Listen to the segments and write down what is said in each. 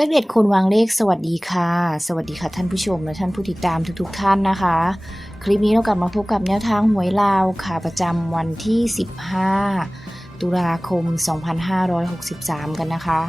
เลขเด็ดคนวางเลขสวัสดีค่ะ สวัสดีค่ะท่านผู้ชมและท่านผู้ติดตามทุกๆท่านนะคะ คลิปนี้เรากลับมาพบกับแนวทางหวยลาวค่ะประจำวันที่ 15 ตุลาคม 2563 กันนะคะ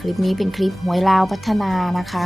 คลิปนี้เป็นคลิปหวยลาวพัฒนานะคะ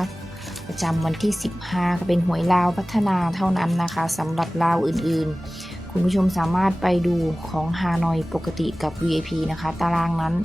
ประจำวันที่ 15 ก็เป็นหวยลาวพัฒนาเท่านั้นนะคะสำหรับลาวอื่นๆ คุณผู้ชมสามารถไปดูของฮานอยปกติกับ VIP นะคะ ตารางนั้น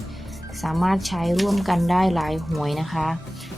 สามารถใช้ร่วมกันได้หลายหวยนะคะ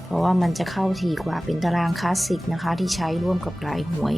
เพราะว่ามันจะเข้าถี่กว่าเป็นตารางคลาสสิกนะคะ ที่ใช้ร่วมกับลายหวย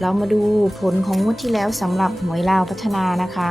เรามาดูผลของงวดที่แล้วสำหรับหวยลาวพัฒนานะคะ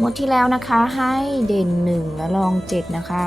งวดที่แล้วนะคะให้เด่น 1 และรอง 7 นะคะ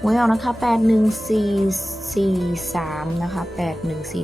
หวยออกนะคะ 81443 นะคะ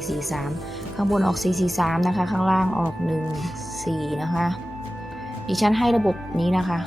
81443 ข้างบนออก 443 นะคะ ข้างล่างออก 14 นะคะ ดิฉันให้ระบบนี้นะคะ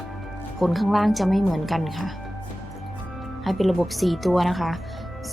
ผลข้างล่างจะไม่เหมือนกันค่ะ ให้เป็นระบบ 4 ตัวนะคะ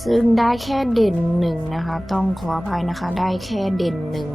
ซึ่งได้แค่เด่นหนึ่งนะคะ ต้องขออภัยนะคะ ได้แค่เด่นหนึ่ง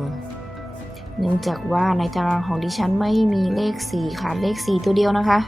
เนื่องจากว่าในตารางของดิฉันไม่มีเลข 4 ค่ะ เลข 4 ตัวเดียวนะคะ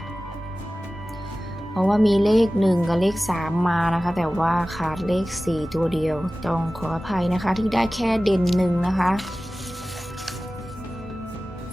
เพราะว่ามีเลข 1 กับเลข 3 มานะคะ แต่ว่าขาดเลข 4 ตัวเดียว ต้องขออภัยนะคะที่ได้แค่เด่นหนึ่งนะคะ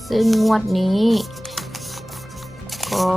ซึ่งงวดนี้ ก็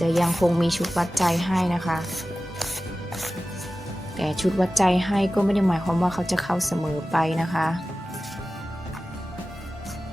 จะยังคงมีชุดวัดใจให้นะคะ แต่ชุดวัดใจให้ก็ไม่ได้หมายความว่าเขาจะเข้าเสมอไปนะคะ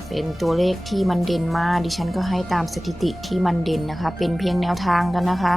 เป็นตัวเลขที่มันเด่นมาดิฉันก็ให้ตามสถิติที่มันเด่นนะคะ เป็นเพียงแนวทางกันนะคะ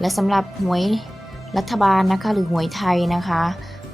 และสำหรับหวยรัฐบาลนะคะหรือหวยไทยนะคะ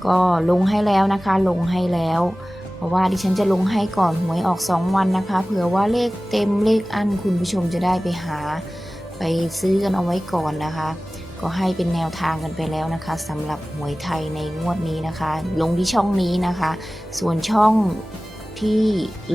ก็ลงให้แล้วนะคะ ลงให้แล้ว เพราะว่าดิฉันจะลงให้ก่อนหวยออก 2 วันนะคะ เผื่อว่าเลขเต็มเลขอันคุณผู้ชมจะได้ไปหา ไปซื้อกันเอาไว้ก่อนนะคะ ก็ให้เป็นแนวทางกันไปแล้วนะคะสำหรับหวยไทยในงวดนี้นะคะ ลงที่ช่องนี้นะคะ ส่วนช่องที่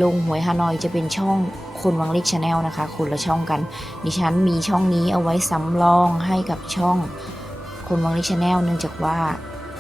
ลงหวยฮานอยจะเป็นช่องคนวังเล็กชาแนลนะคะ คนละช่องกัน ดิฉันมีช่องนี้เอาไว้สำรองให้กับช่องคนวังเล็กชาแนลเนื่องจากว่า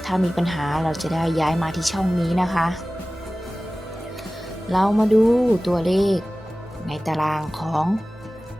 ถ้ามีปัญหาเราจะได้ย้ายมาที่ช่องนี้นะคะ เรามาดูตัวเลข ในตารางของ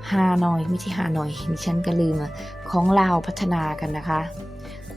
ฮานอยไม่ใช่ฮานอยดิฉันก็ลืมอะของลาวพัฒนากันนะคะ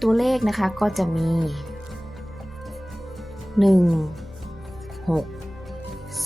ตัวเลขนะคะก็จะมี 1 6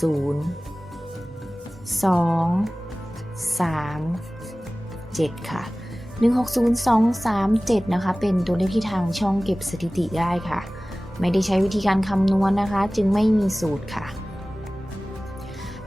0 2 3 7 ค่ะ 160237 นะคะ เป็นตัวเลขที่ทางช่องเก็บสถิติได้ค่ะ ไม่ได้ใช้วิธีการคำนวณนะคะ จึงไม่มีสูตรค่ะ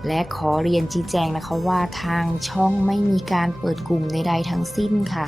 และขอเรียนชี้แจงนะคะว่าทางช่องไม่มีการเปิดกลุ่มใดๆทั้งสิ้นค่ะ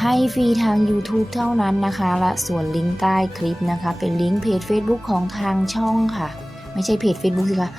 ให้ฟรีทาง YouTube เท่านั้นนะคะ และส่วนลิงก์ใต้คลิปนะคะ เป็นลิงก์เพจ Facebook ของทางช่องค่ะ ไม่ใช่เพจ Facebook สิคะ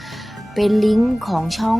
เป็นลิงก์ของช่อง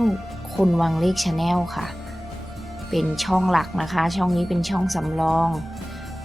คนวังเลขชาแนลค่ะ เป็นช่องหลักนะคะ ช่องนี้เป็นช่องสำรอง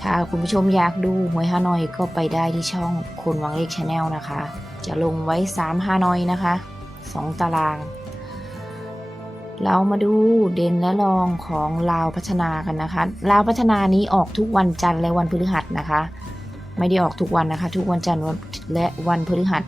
ถ้าคุณผู้ชมอยากดูหวยฮานอยก็ไปได้ที่ช่องคนวังเลขชาแนลนะคะ จะลงไว้3ฮานอยนะคะ 2 ตาราง เรามาดูเด่นและรองของลาวพัฒนากันนะคะลาวพัฒนานี้ออกทุกวันจันทร์และวันพฤหัสนะคะ ไม่ได้ออกทุกวันนะคะ ทุกวันจันทร์และวันพฤหัส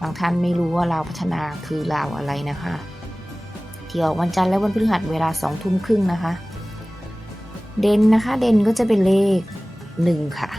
บางท่านไม่รู้ว่าลาวพัฒนาคือลาวอะไรนะคะที่ออกวันจันทร์และวันพฤหัสเวลาสองทุ่มครึ่งนะคะ เด่นนะคะ เด่นก็จะเป็นเลขหนึ่งค่ะ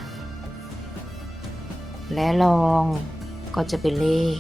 และรองก็จะเป็นเลข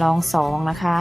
ลองสองนะคะ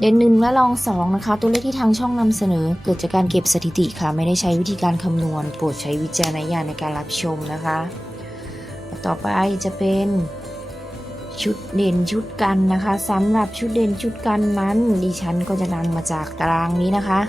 เด่นหนึ่งและลองสองนะคะ ตัวเลขที่ทางช่องนำเสนอเกิดจากการเก็บสถิติค่ะ ไม่ได้ใช้วิธีการคำนวณ โปรดใช้วิจารณญาณในการรับชมนะคะ ต่อไปจะเป็นชุดเด่นชุดกันนะคะสำหรับชุดเด่นชุดกันนั้น ดิฉันก็จะนำมาจากตารางนี้นะคะ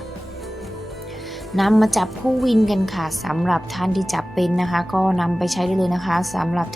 นำมาจับคู่วินกันค่ะสำหรับท่านที่จับเป็นนะคะ ก็นำไปใช้ได้เลยนะคะสำหรับ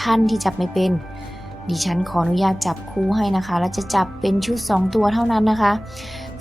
ท่านที่จับไม่เป็น ดิฉันขออนุญาตจับคู่ให้นะคะ และจะจับเป็นชุด 2 ตัวเท่านั้นนะคะ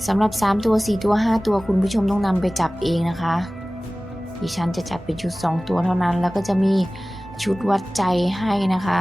สำหรับ 3 ตัว 4 ตัว 5 ตัวคุณผู้ชมต้องนำไปจับเองนะคะ ดิฉันจะจับเป็นชุด 2 ตัวเท่านั้น แล้วก็จะมีชุดวัดใจให้นะคะ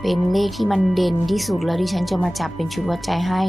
เป็นเลขที่มันเด่นที่สุดแล้วดิฉันจะมาจับเป็นชุดวัดใจให้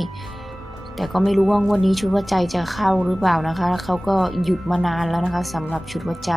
แต่ก็ไม่รู้ว่างวดนี้ชุดวัดใจจะเข้าหรือเปล่านะคะแล้วเขาก็หยุดมานานแล้วนะคะสำหรับชุดวัดใจ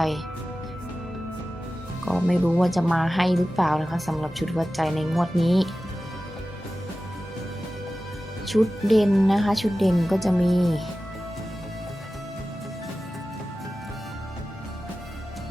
ก็ไม่รู้ว่าจะมาให้หรือเปล่านะคะสำหรับชุดวัดใจในงวดนี้ ชุดเด่นนะคะ ชุดเด่นก็จะมี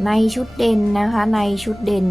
ในชุดเด่นนะคะในชุดเด่น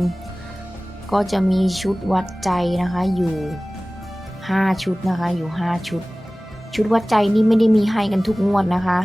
ก็จะมีชุดวัดใจนะคะอยู่ 5 ชุดนะคะอยู่ 5 ชุด ชุดวัดใจนี่ไม่ได้มีให้กันทุกงวดนะคะ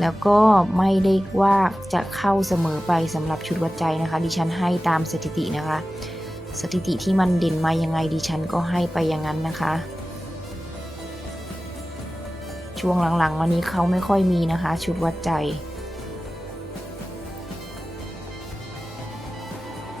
แล้วก็ไม่ได้ว่าจะเข้าเสมอไปสำหรับชุดวัดใจนะคะ ดิฉันให้ตามสถิตินะคะ สถิติที่มันเด่นมายังไงดิฉันก็ให้ไปอย่างนั้นนะคะ ช่วงหลังๆมานี้เขาไม่ค่อยมีนะคะ ชุดวัดใจ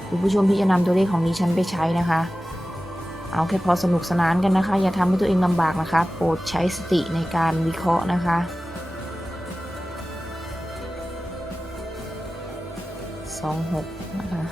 คุณผู้ชมที่จะนำตัวเลขของดิฉันไปใช้นะคะ เอาแค่พอสนุกสนานกันนะคะ อย่าทำให้ตัวเองลำบากนะคะ โปรดใช้สติในการวิเคราะห์นะคะ สองหกนะคะ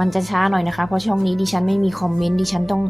มันจะช้าหน่อยนะคะ เพราะช่องนี้ดิฉันไม่มีคอมเมนต์ดิฉันต้อง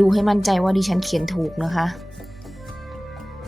ดูให้มั่นใจว่าดิฉันเขียนถูกนะคะ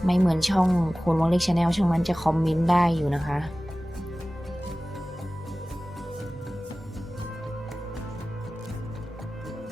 ไม่เหมือนช่องโคนวงเล็กชาแนลช่องนั้นจะคอมเมนต์ได้อยู่นะคะ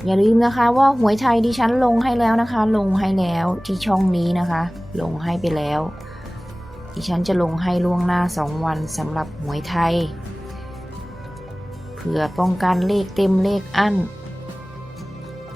อย่าลืมนะคะว่าหวยไทยดิฉันลงให้แล้วนะคะ ลงให้แล้วที่ช่องนี้นะคะ ลงให้ไปแล้ว ดิฉันจะลงให้ล่วงหน้า 2 วันสำหรับหวยไทยเพื่อป้องกันเลขเต็มเลขอั้น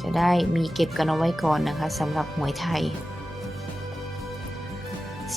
จะได้มีเก็บกันเอาไว้ก่อนนะคะสำหรับหวยไทย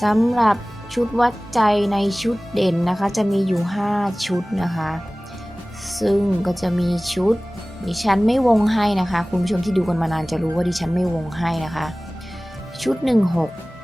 สำหรับชุดวัดใจในชุดเด่นนะคะ จะมีอยู่ 5 ชุดนะคะ ซึ่งก็จะมีชุด ดิฉันไม่วงให้นะคะ คุณผู้ชมที่ดูกันมานานจะรู้ว่าดิฉันไม่วงให้นะคะ ชุด 16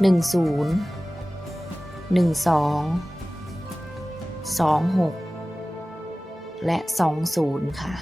10 12 26และ20ค่ะ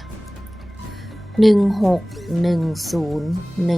16 10 12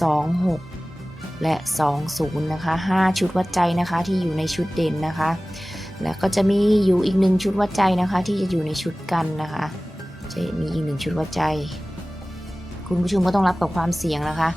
26และ 20 นะคะ 5 ชุดวัดใจนะคะที่อยู่ในชุดเด่นนะคะ แล้วก็จะมีอยู่อีกหนึ่งชุดวัดใจนะคะ ที่จะอยู่ในชุดกันนะคะ จะมีอีกหนึ่งชุดวัดใจ คุณผู้ชมก็ต้องรับกับความเสี่ยงนะคะ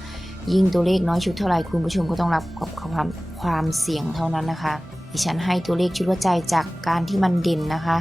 ยิ่งตัวเลขน้อยชุดเท่าไหร่คุณผู้ชมก็ต้องรับกับความความเสี่ยงเท่านั้นนะคะดิฉันให้ตัวเลขชุดวัดใจจากการที่มันเด่นนะคะ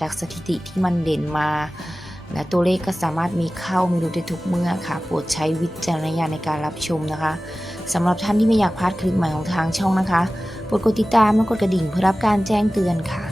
จากสถิติที่มันเด่นมา และตัวเลขก็สามารถมีเข้ามีดูได้ทุกเมื่อค่ะ โปรดใช้วิจารณญาณในการรับชมนะคะสำหรับท่านที่ไม่อยากพลาดคลิปใหม่ของทางช่องนะคะกดกดติดตามและกดกระดิ่งเพื่อรับการแจ้งเตือนค่ะ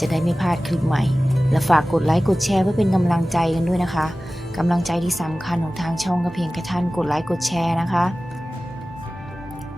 จะได้ไม่พลาดคลิปใหม่ และฝากกดไลค์กดแชร์เพื่อเป็นกำลังใจกันด้วยนะคะ กำลังใจที่สำคัญของทางช่องก็เพียงแค่ท่านกดไลค์กดแชร์นะคะ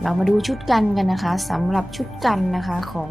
เรามาดูชุดกันกันนะคะสำหรับชุดกันนะคะของ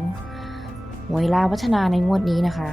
หวยลาวพัฒนาในงวดนี้นะคะ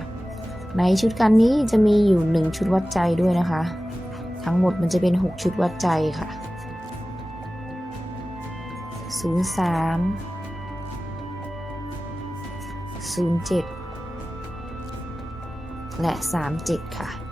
ในชุดกันนี้จะมีอยู่ 1 ชุดวัดใจด้วยนะคะ ทั้งหมดมันจะเป็น 6 ชุดวัดใจค่ะ 03 07 และ 37 ค่ะ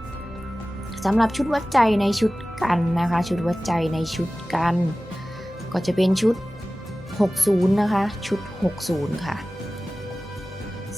สำหรับชุดวัดใจในชุดกันนะคะ ชุดวัดใจในชุดกัน ก็จะเป็นชุด 60 นะคะ ชุด 60 ค่ะ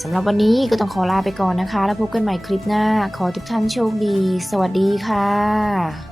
สำหรับวันนี้ก็ต้องขอลาไปก่อนนะคะ แล้วพบกันใหม่คลิปหน้า ขอทุกท่านโชคดี สวัสดีค่ะ